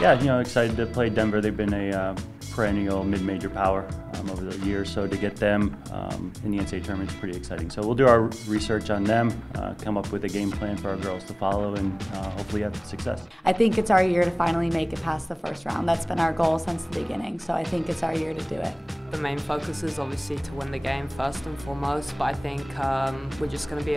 Yeah, you know, excited to play Denver. They've been a uh, perennial mid-major power um, over the years, so to get them um, in the NCAA tournament is pretty exciting. So we'll do our research on them, uh, come up with a game plan for our girls to follow, and uh, hopefully have success. I think it's our year to finally make it past the first round. That's been our goal since the beginning, so I think it's our year to do it. The main focus is obviously to win the game first and foremost, but I think um, we're just going to be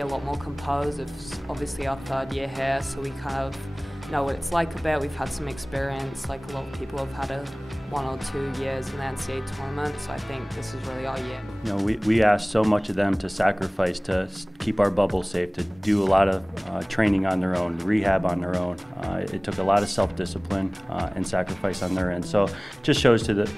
a lot more composed. It's obviously our third year here, so we kind of know what it's like a bit. We've had some experience, like a lot of people have had a one or two years in the NCAA tournament, so I think this is really our year. You know, we, we asked so much of them to sacrifice to keep our bubble safe, to do a lot of uh, training on their own, rehab on their own. Uh, it took a lot of self-discipline uh, and sacrifice on their end. So it just shows to the,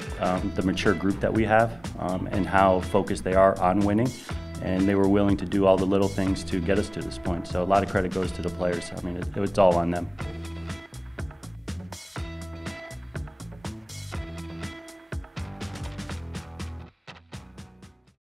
um, the mature group that we have um, and how focused they are on winning and they were willing to do all the little things to get us to this point. So a lot of credit goes to the players. I mean, it, it's all on them.